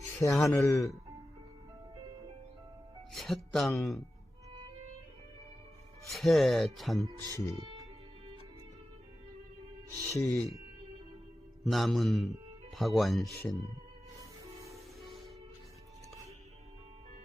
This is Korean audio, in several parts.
새하늘, 새 땅, 새 잔치, 시 남은 박완신.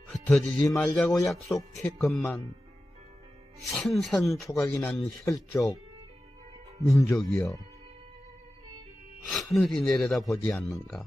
흩어지지 말자고 약속했건만 산산조각이 난 혈족 민족이여 하늘이 내려다 보지 않는가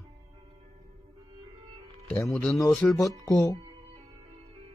때 묻은 옷을 벗고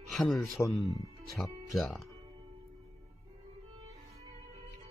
하늘 손 잡자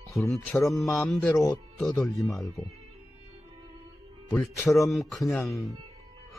구름처럼 마음대로 떠돌지 말고 물처럼 그냥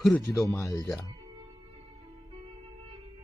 흐르지도 말자.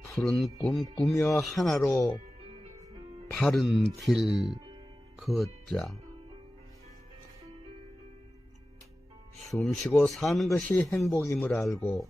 푸른 꿈 꾸며 하나로 바른 길 걷자. 숨 쉬고 사는 것이 행복임을 알고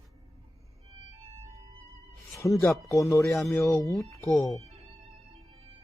손잡고 노래하며 웃고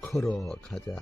걸어가자.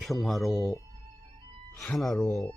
평화로 하나로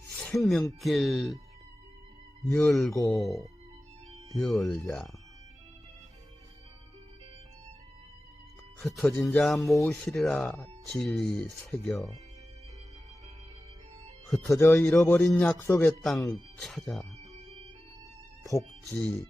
생명길 열고 열자. 흩어진 자 모으시리라 진리 새겨. 흩어져 잃어버린 약속의 땅 찾아. 복지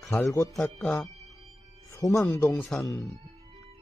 갈고 닦아 소망동산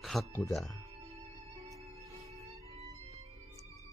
가꾸자.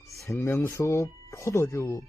생명수 포도주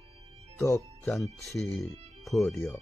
떡잔치 버려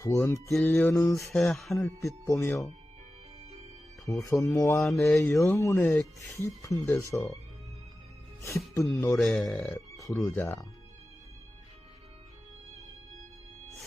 구원길 여는 새 하늘빛 보며 두 손 모아 내 영혼의 깊은 데서 기쁜 노래 부르자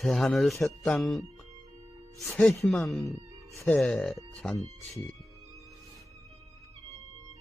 새 하늘 새 땅 새 희망 새 잔치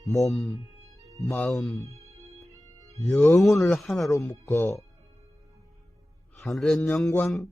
몸 마음, 영혼을 하나로 묶어 하늘엔 영광,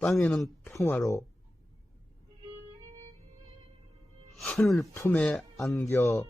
땅에는 평화로 하늘 품에 안겨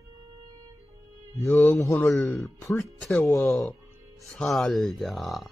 영혼을 불태워 살자.